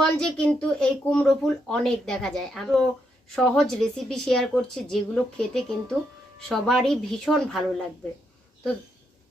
গঞ্জে কিন্তু এই কুমড়ো ফুল অনেক দেখা যায়। আমি সহজ রেসিপি শেয়ার করছি যেগুলো খেতে কিন্তু সবারই ভীষণ ভালো লাগবে। তো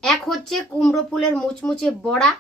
এক হচ্ছে কুমড়ো ফুলের মুচমুচে বড়া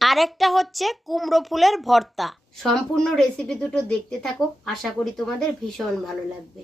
আরেকটা হচ্ছে কুমড়ো ফুলের ভর্তা। সম্পূর্ণ রেসিপি দুটো দেখতে থাকো আশা করি তোমাদের ভীষণ ভালো লাগবে।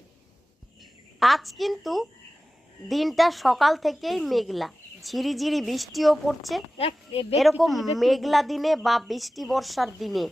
আজ কিন্তু দিনটা সকাল থেকেই মেঘলা ঝিরিঝিরি বৃষ্টিও পড়ছে। এরকম মেঘলা দিনে বা বৃষ্টি বর্ষার দিনে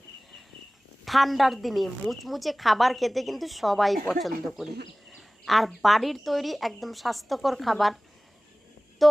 ঠান্ডার দিনে মুচমুচে খাবার খেতে কিন্তু সবাই পছন্দ করি। আর বাড়ির তৈরি একদম স্বাস্থ্যকর খাবার। তো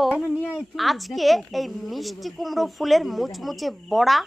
আজকে এই মিষ্টি কুমড়ো ফুলের মুচমুচে বড়া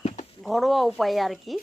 ঘরোয়া উপায়ে আর কি।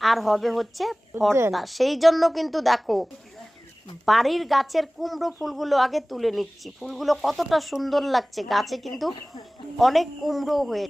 আর হবে হচ্ছে ভর্তা। সেই জন্য কিন্তু দেখো বাড়ির গাছের কুমড়ো ফুলগুলো আগে তুলে নিচ্ছি। ফুলগুলো কতটা সুন্দর লাগছে। গাছে কিন্তু অনেক কুমড়ো হয়ে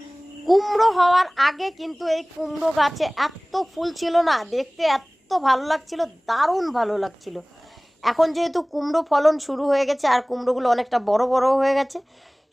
কুমড়ো হওয়ার আগে কিন্তু এই কুমড়ো গাছে এত ফুল ছিল না, দেখতে এত ভালো লাগছিল, দারুণ ভালো লাগছিল। এখন যেহেতু কুমড়ো ফলন শুরু হয়ে গেছে আর কুমড়োগুলো অনেকটা বড় বড় হয়ে গেছে,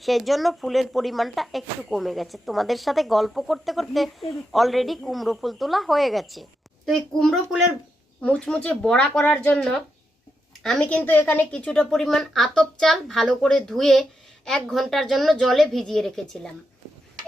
সেই জন্য ফুলের পরিমাণটা একটু কমে গেছে। তোমাদের সাথে গল্প করতে করতে অলরেডি কুমড়ো ফুল তোলা হয়ে গেছে। তো এই কুমড়ো ফুলের মুচমুচে বড়া করার জন্য আমি কিন্তু এখানে কিছুটা পরিমাণ আতপ চাল ভালো করে ধুয়ে এক ঘণ্টার জন্য জলে ভিজিয়ে রেখেছিলাম।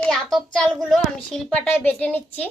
এই আতপ চালগুলো আমি শিলপাটায় বেটে নিচ্ছি।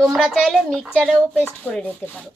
তোমরা চাইলে মিক্সচারেও পেস্ট করে নিতে পারো।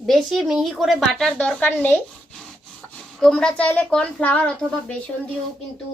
বেশি মিহি করে বাটার দরকার নেই। তোমরা চাইলে কর্নফ্লাওয়ার অথবা বেসন দিয়েও কিন্তু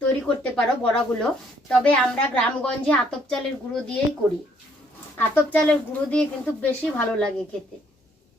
তৈরি করতে পারো বড়াগুলো। তবে আমরা গ্রামগঞ্জে আতপ চালের গুঁড়ো দিয়েই করি। আতপ চালের গুঁড়ো দিয়ে কিন্তু বেশি ভালো লাগে খেতে।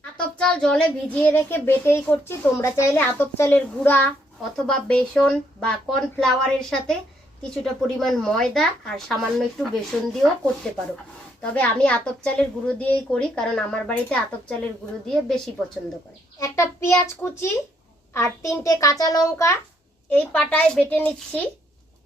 আতপ চাল জলে ভিজিয়ে রেখে বেটেই করছি। তোমরা চাইলে আতপ চালের গুঁড়া অথবা বেসন বা কর্নফ্লাওয়ারের সাথে কিছুটা পরিমাণ ময়দা আর সামান্য একটু বেসন দিয়েও করতে পারো। তবে আমি আতপ চালের গুঁড়ো দিয়েই করি, কারণ আমার বাড়িতে আতপ চালের গুঁড়ো দিয়ে বেশি পছন্দ করে। একটা পেঁয়াজ কুচি আর তিনটে কাঁচা লঙ্কা এই পাটায় বেটে নিচ্ছি।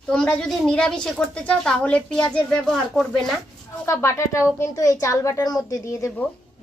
তোমরা যদি নিরামিষে করতে চাও, তাহলে পেঁয়াজের ব্যবহার করবে না। লঙ্কা বাটাটাও কিন্তু এই চাল বাটার মধ্যে দিয়ে দেব।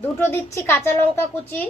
দুটো দিচ্ছি কাঁচা লঙ্কা কুচি,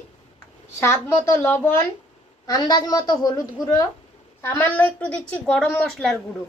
স্বাদ মতো লবণ আন্দাজ মতো হলুদ গুঁড়ো, সামান্য একটু দিচ্ছি গরম মশলার গুঁড়ো।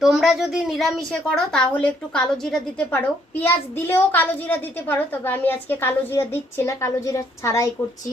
তোমরা যদি নিরামিষে করো, তাহলে একটু কালো জিরা দিতে পারো। পেঁয়াজ দিলেও কালো জিরা দিতে পারো, তবে আমি আজকে কালো জিরা দিচ্ছি না, কালো জিরা ছাড়াই করছি।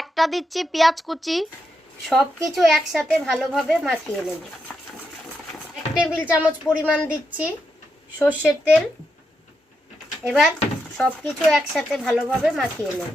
একটা দিচ্ছি পেঁয়াজ কুচি সব কিছু একসাথে ভালোভাবে মাখিয়ে নেব। এক টেবিল চামচ পরিমাণ দিচ্ছি সর্ষের তেল। এবার সব কিছু একসাথে ভালোভাবে মাখিয়ে নেব।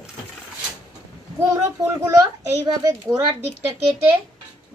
কুমড়ো ফুলগুলো এইভাবে গোড়ার দিকটা কেটে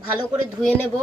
ভালো করে ধুয়ে নেব।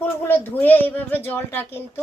ফুলগুলো ধুয়ে এইভাবে জলটা কিন্তু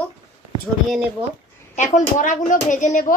ঝরিয়ে নেব। এখন বড়াগুলো ভেজে নেব।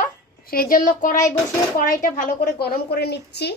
সেই জন্য কড়াই বসিয়ে কড়াইটা ভালো করে গরম করে নিচ্ছি।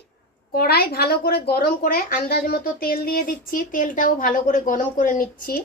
কড়াই ভালো করে গরম করে আন্দাজ মতো তেল দিয়ে দিচ্ছি। তেলটাও ভালো করে গরম করে নিচ্ছি।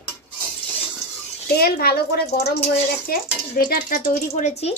তেল ভালো করে গরম হয়ে গেছে। বেটারটা তৈরি করেছি।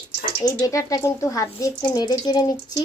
এই বেটারটা কিন্তু হাত দিয়ে একটু নেড়ে চেড়ে নিচ্ছি।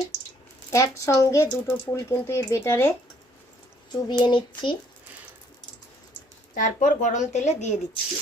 একসঙ্গে দুটো ফুল কিন্তু এই বেটারে চুবিয়ে নিচ্ছি। তারপর গরম তেলে দিয়ে দিচ্ছি।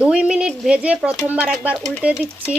দুই মিনিট ভেজে প্রথমবার একবার উল্টে দিচ্ছি।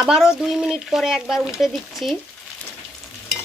আবারও দুই মিনিট পরে একবার উল্টে দিচ্ছি।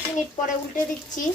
মিনিট পরে উল্টে দিচ্ছি।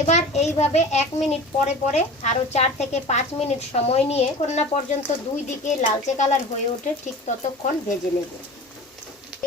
এবার এইভাবে এক মিনিট পরে পরে আরও চার থেকে পাঁচ মিনিট সময় নিয়ে কন্যা পর্যন্ত দুই দিকে লালচে কালার হয়ে ওঠে, ঠিক ততক্ষণ ভেজে নেব।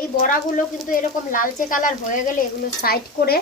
এই বড়াগুলো কিন্তু এরকম লালচে কালার হয়ে গেলে এগুলো সাইড করে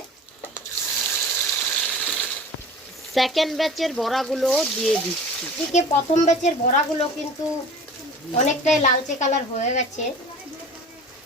সেকেন্ড ব্যাচের বড়াগুলো দিয়ে দিচ্ছি। এদিকে প্রথম ব্যাচের বড়াগুলো কিন্তু অনেকটাই লালচে কালার হয়ে গেছে।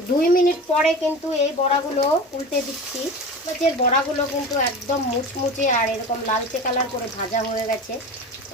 দুই মিনিট পরে কিন্তু এই বড়াগুলো উল্টে দিচ্ছি। ব্যাচের বড়াগুলো কিন্তু একদম মুচমুচে আর এরকম লালচে কালার করে ভাজা হয়ে গেছে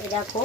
এই দেখো।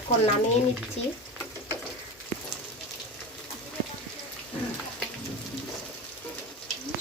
এখন নামিয়ে নিচ্ছি।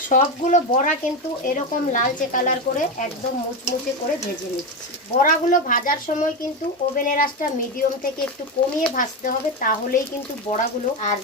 সবগুলো বড়া কিন্তু এরকম লালচে কালার করে একদম মুচমুচে করে ভেজে নিচ্ছি। বড়াগুলো ভাজার সময় কিন্তু ওভেনের আঁচটা মিডিয়াম থেকে একটু কমিয়ে ভাজতে হবে, তাহলেই কিন্তু বড়াগুলো আর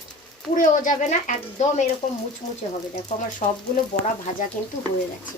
পুড়েও যাবে না, একদম এরকম মুচমুচে হবে। দেখো আমার সবগুলো বড়া ভাজা কিন্তু হয়ে গেছে।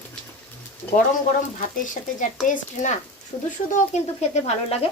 গরম গরম ভাতের সাথে যা টেস্ট না, শুধু শুধুও কিন্তু খেতে ভালো লাগে,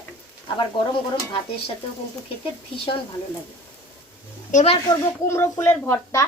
আবার গরম গরম ভাতের সাথেও কিন্তু খেতে ভীষণ ভালো লাগে। এবার করব কুমড়ো ফুলের ভর্তা।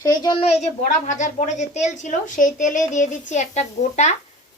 সেই জন্য এই যে বড়া ভাজার পরে যে তেল ছিল, সেই তেলে দিয়ে দিচ্ছি একটা গোটা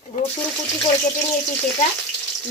রসুন কুচি করে কেটে নিয়েছি সেটা।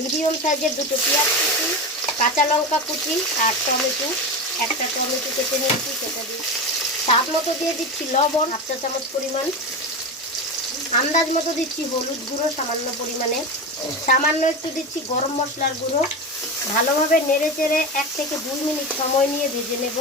মিডিয়াম সাইজের দুটো পেঁয়াজ কুচি, কাঁচা লঙ্কা কুচি আর টমেটো। একটা টমেটো কেটে নিয়েছি, সেটা দিয়ে স্বাদ মতো দিয়ে দিচ্ছি লবণ, হাফ চা চামচ পরিমাণ। আন্দাজ মতো দিচ্ছি হলুদ গুঁড়ো, সামান্য পরিমাণে। সামান্য একটু দিচ্ছি গরম মশলার গুঁড়ো। ভালোভাবে নেড়ে চেড়ে এক থেকে দুই মিনিট সময় নিয়ে ভেজে নেব।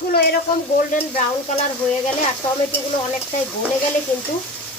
গুলো এরকম গোল্ডেন ব্রাউন কালার হয়ে গেলে আর টমেটোগুলো অনেকটাই গলে গেলে কিন্তু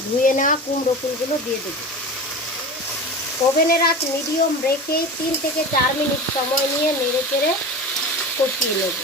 ধুয়ে নেওয়া কুমড়ো ফুলগুলো দিয়ে দেবো। ওভেনের আঁচ মিডিয়াম রেখে তিন থেকে চার মিনিট সময় নিয়ে নেড়ে চেড়ে কষিয়ে নেব।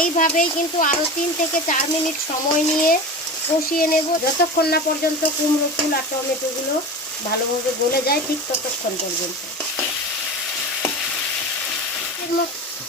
এইভাবেই কিন্তু আরও তিন থেকে চার মিনিট সময় নিয়ে কষিয়ে নেব। যতক্ষণ না পর্যন্ত কুমড়ো ফুল আর টমেটোগুলো ভালোভাবে গলে যায়, ঠিক ততক্ষণ পর্যন্ত।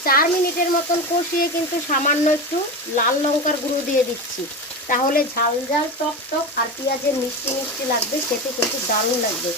চার মিনিটের মতন কষিয়ে কিন্তু সামান্য একটু লাল লঙ্কার গুঁড়ো দিয়ে দিচ্ছি। তাহলে ঝাল ঝাল, টক টক আর পেঁয়াজের মিষ্টি মিষ্টি লাগবে, খেতে কিন্তু দারুণ লাগবে।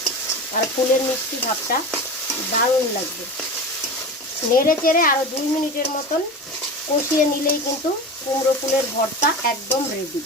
আর ফুলের মিষ্টি ভাবটা দারুণ লাগবে। নেড়ে চেড়ে আরও দুই মিনিটের মতন কষিয়ে নিলেই কিন্তু কুমড়ো ফুলের ভর্তা একদম রেডি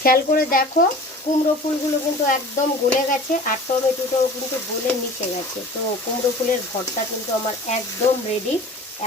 খেয়াল করে দেখো, কুমড়ো ফুলগুলো কিন্তু একদম গলে গেছে আর টমেটোটাও কিন্তু গলে মিশে গেছে। তো কুমড়ো ফুলের ভর্তা কিন্তু আমার একদম রেডি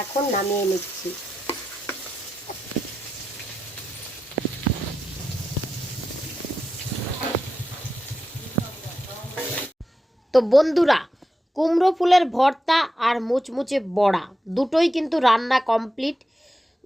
এখন নামিয়ে নিচ্ছি। তো বন্ধুরা, কুমড়ো ফুলের ভর্তা আর মুচমুচে বড়া দুটোই কিন্তু রান্না কমপ্লিট।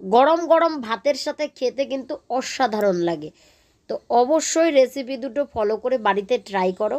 গরম গরম ভাতের সাথে খেতে কিন্তু অসাধারণ লাগে। তো অবশ্যই রেসিপি দুটো ফলো করে বাড়িতে ট্রাই করো।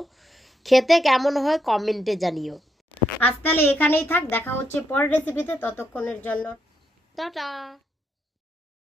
খেতে কেমন হয় কমেন্টে জানিও। আজ তাহলে এখানেই থাক দেখা হচ্ছে পরের রেসিপিতে ততক্ষণের জন্য। টাটা।